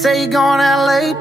say you're going out late.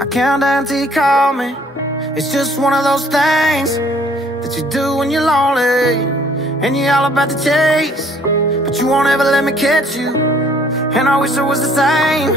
I count down till you call me. It's just one of those things that you do when you're lonely. And you're all about the chase. But you won't ever let me catch you. And I wish I was the same.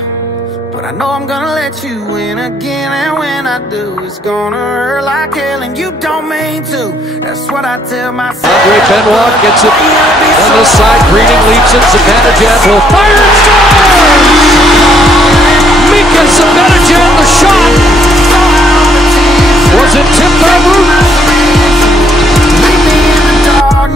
But I know I'm gonna let you in again. And when I do, it's gonna hurt like hell. And you don't mean to. That's what I tell myself. Andre Benoit gets it on the side. Greening leaps it. Zibanejad will fire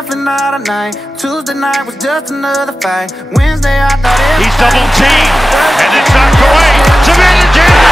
definitely not a night. Tuesday night was just another fight. Wednesday I thought everything He's double teamed, and it's knocked away. Zibanejad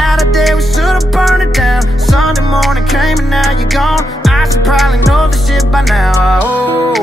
Saturday we should've burned it down. Sunday morning came and now you're gone. I should probably know this shit by now. Oh,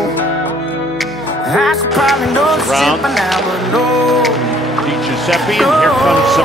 I should probably know this shit by now, but no. Giuseppe, and here comes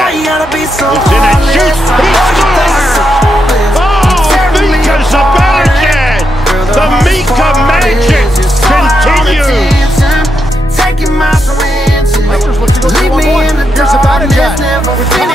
Why you gotta be so and shoots. He know you think scores.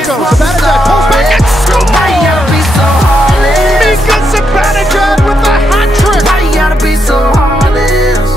Never with finish Taco. what we pulls back and started. Why you gotta be so heartless? Mika Zibanejad with the hat trick. Why you gotta be so heartless?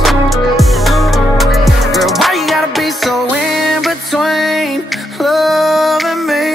Girl, why you gotta be so in between loving me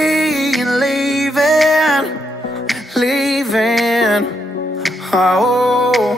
and leaving, leaving? Oh,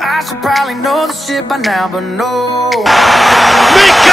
I should probably know the shit by now, but no. Mika Zibanejad with five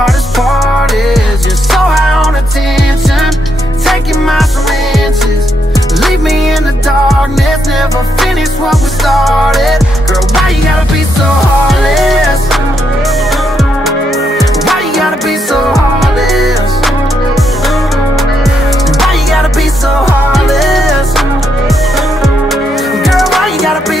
gotta be